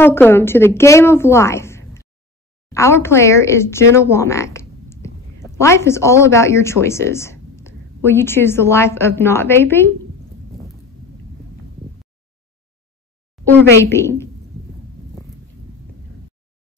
Welcome to the game of life. Our player is Jenna Womack. Life is all about your choices. Will you choose the life of not vaping or vaping?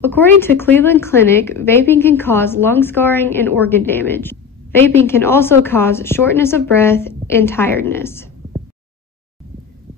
According to Cleveland Clinic, vaping can cause lung scarring and organ damage. Vaping can also cause shortness of breath and tiredness.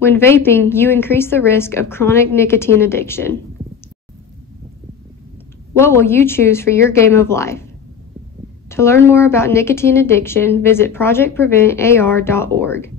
When vaping, you increase the risk of chronic nicotine addiction. What will you choose for your game of life? To learn more about nicotine addiction, visit projectpreventar.org.